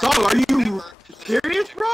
Dog, are you serious, bro?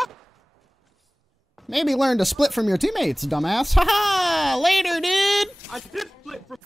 Maybe learn to split from your teammates, dumbass. Haha! Later, dude! I did split from.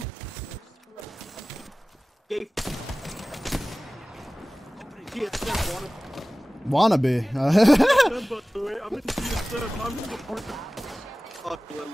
Wannabe. them, by the way. I'm in TSM. I'm in the part. Fuck, Lil.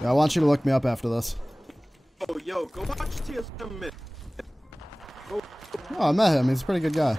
yeah, I want you to look me up after this. Oh, yo, go watch TSM. Oh, I met him. He's a pretty good guy.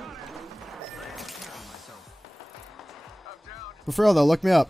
But for real though, look me up.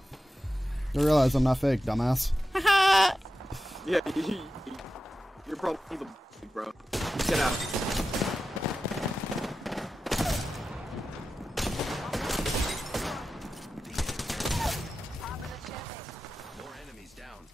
You realize I'm not fake, dumbass. Yeah, you're probably the bro. Get out. More down.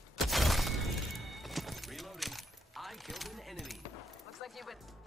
Reloading. I killed an enemy. Looks like you've been.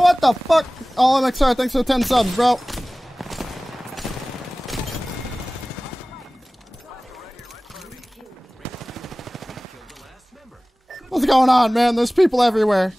Yo, what the fuck? Oh, MXR, thanks for 10 subs, bro. What's going on, man? There's people everywhere.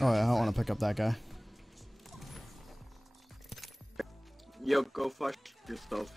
Oh, yeah, I don't want to pick up that guy. Yo, go fuck yourself.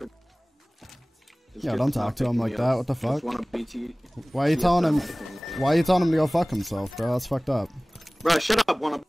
Just Yeah, don't talk to him like me that. What the fuck? Just BT. Why are you telling him? Why are you telling him to go fuck himself, bro? That's fucked up. Bro, shut up, wanna.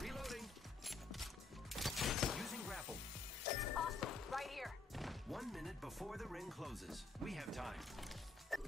Reloading. Using grapple. Hostile, right here. One minute before the ring closes. We have time.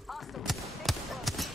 Hostile, take it close.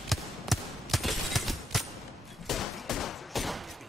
The enemies are shooting at me.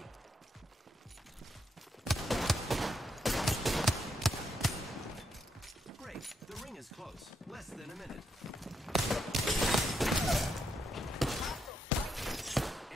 Great. The ring is close. Less than a minute.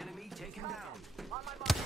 Enemy taken down. On my mark.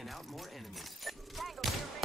Taken out more enemies. Tango near me.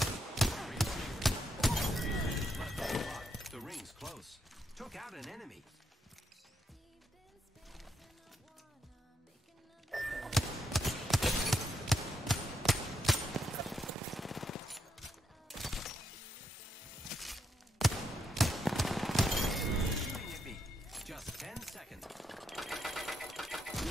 The ring's close. Took out an enemy.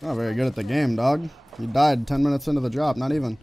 Not very good at the game, dog. You died 10 minutes into the drop, not even.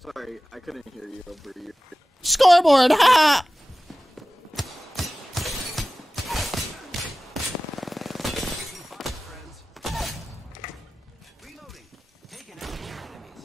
Sorry, I couldn't hear you over you. Scoreboard, ha! Taking fire, friends. Reloading. Taking out more enemies.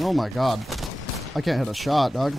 Oh my god. I can't hit a shot, dog.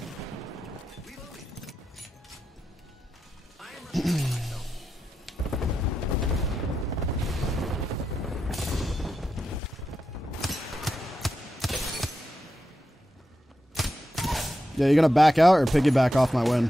Yeah, you gonna back out or piggyback off my win?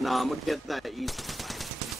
Nah, I'm gonna get that easy.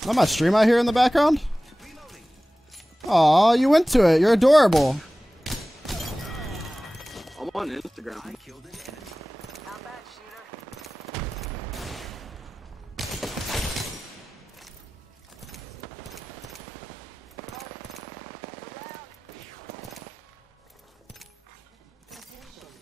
Not my stream out here in the background? Reloading. Aw, you went to it. You're adorable. I'm on Instagram. I killed an enemy. Not bad, shooter.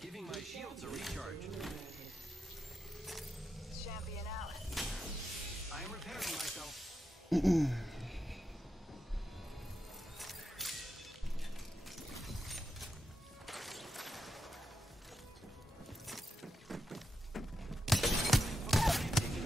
Giving my shields a recharge. Champion out. I am repairing myself.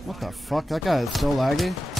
What the fuck? That guy is so laggy.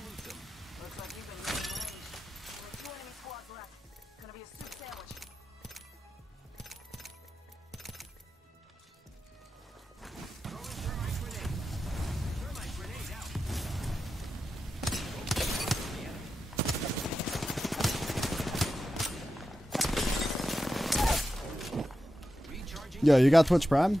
Yo, you got Twitch Prime?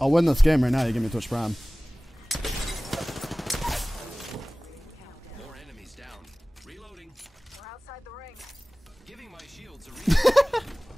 I'll win this game right now. You give me Twitch Prime.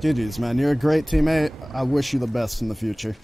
GG's, man. You're a great teammate. I wish you the best in the future.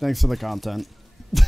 Thanks for the content.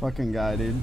Fucking guy, dude.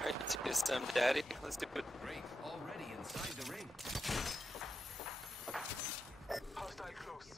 Alright, some daddy. Let's do it. Great. Already inside the ring. Hostile close.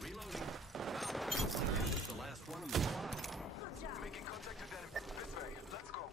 Reloading. Wow, looks like that was the last one of the squad. Good job. Making contact with them. This way. Let's go.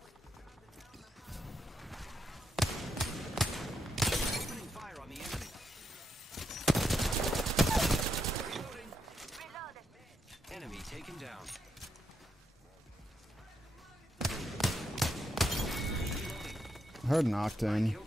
Opening fire on the enemy. Reloading. Reloaded. Enemy taken down. Heard an octane.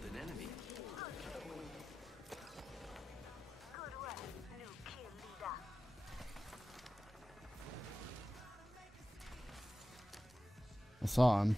Good saw him.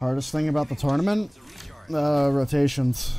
Hardest thing about the tournament? Uh, rotations.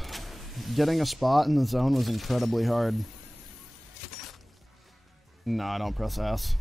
Getting a spot in the zone was incredibly hard. No, I don't press S.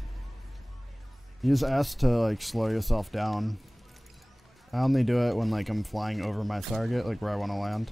Use S to like slow yourself down. I only do it when like I'm flying over my target, like where I want to land.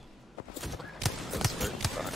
That's very fun.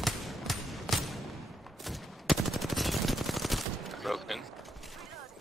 Broken.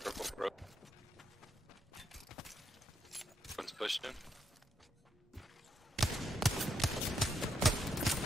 Purple broke. One's pushing.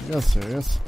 You guys serious?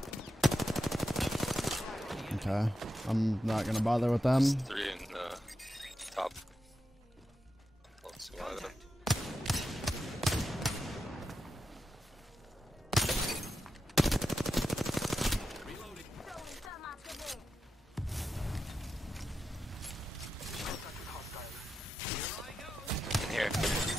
Okay, I'm not gonna bother with them. There's three in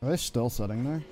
Are they still sitting there?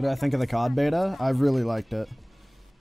What do I think of the COD beta? I really liked it.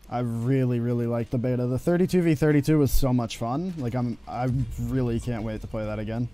I really, really liked the beta. The 32v32 was so much fun. Like I'm, I really can't wait to play that again.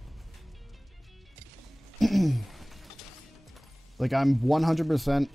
like I'm 100%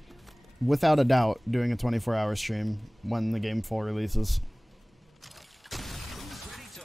without a doubt doing a 24-hour stream when the game full releases.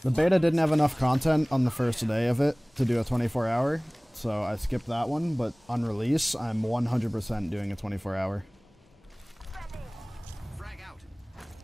The beta didn't have enough content on the first day of it to do a 24-hour, so I skipped that one. But on release, I'm 100% doing a 24 hour. Frag out.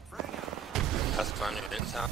Frag out. That's fun in town.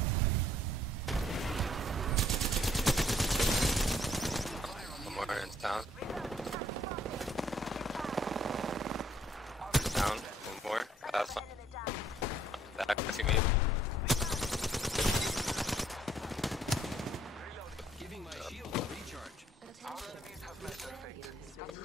One more in town. Town. One more. Uh, That's fun. Back to me. Giving my uh, shield a recharge.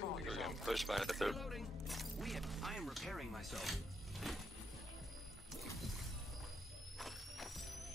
We're getting pushed by the third. We have, I am repairing myself.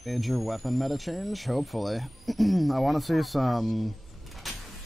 Major weapon meta change, hopefully. I want to see some.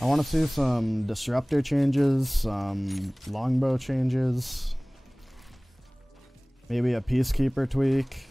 I want to see some disruptor changes, some longbow changes, maybe a peacekeeper tweak.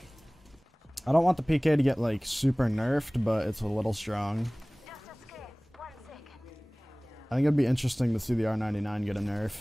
I don't want the PK to get like super nerfed, but it's a little strong. Just escape. One second. I think it'd be interesting to see the R99 get a nerf.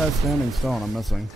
Guy's standing still and I'm missing.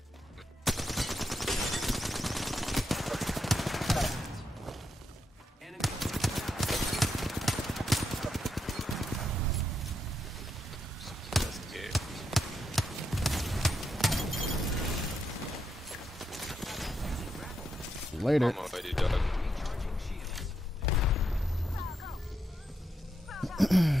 I'm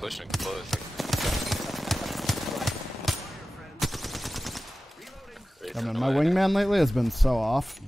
pushing close. Like, I mean, my wingman lately has been so off.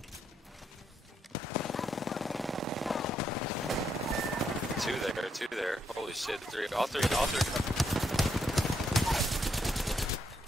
Two there, two there. Holy shit, three. All three, all three.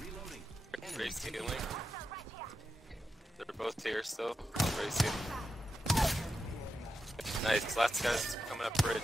Reloading. Great ceiling. They're both here still. Great ceiling. Nice. Last guy's coming up bridge.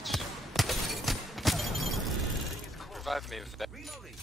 Revive me with that. Reloading.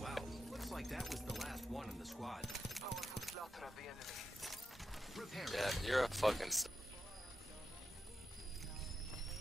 Wow. Looks like that was the last one in the squad. Repair. Yeah, you're a fucking. s-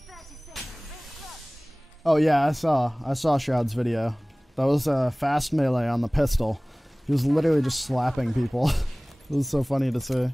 30 seconds. Ring close. Oh yeah, I saw. I saw Shroud's video. That was a fast melee on the pistol. He was literally just slapping people. it was so funny to see.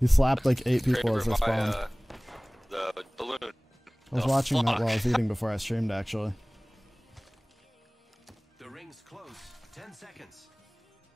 He slapped like eight people as they by, spawned. Uh, the balloon. I was the watching that while I was eating before I streamed actually. The ring's close. Ten seconds.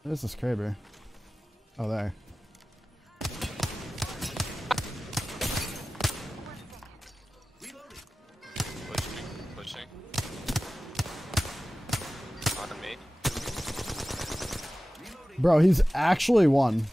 Where's this Kraber? Oh, there. Pushing, pushing. On me. Bro, he's actually won.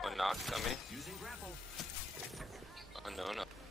One knock on me. Oh no, no.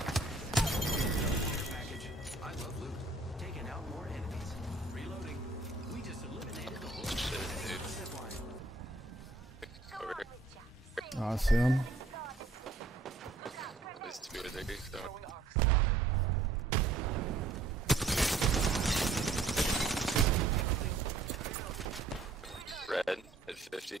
Red at 50.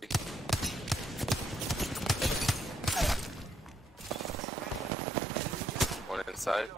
One inside.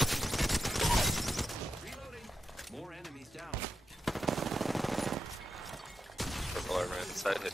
Reloading. More enemies down. Purple armor inside. Hit.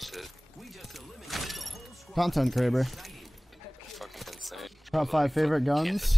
Shit. We just eliminated the whole squad. Content Kraber. Fucking insane. Top five favorite guns.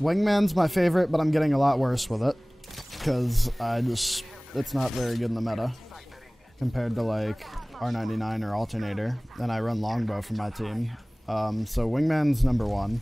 Wingman's my favorite, but I'm getting a lot worse with it. Because I just. It's not very good in the meta. Compared to like R99 or Alternator. And I run Longbow for my team. Um, so Wingman's number one.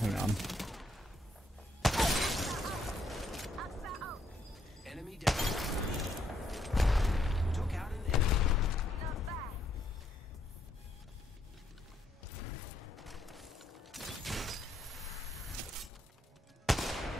Hang on.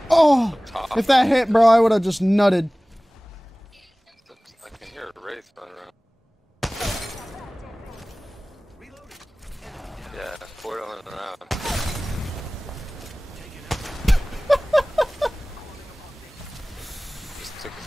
Oh! Top. If that hit, bro, I would have just nutted. I can hear a Wraith running around. Yeah, four on the round. Just took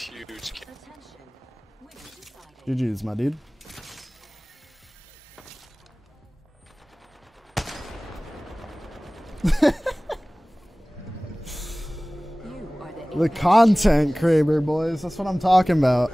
huge GG's, my dude. the content, Kraber boys. That's what I'm talking about.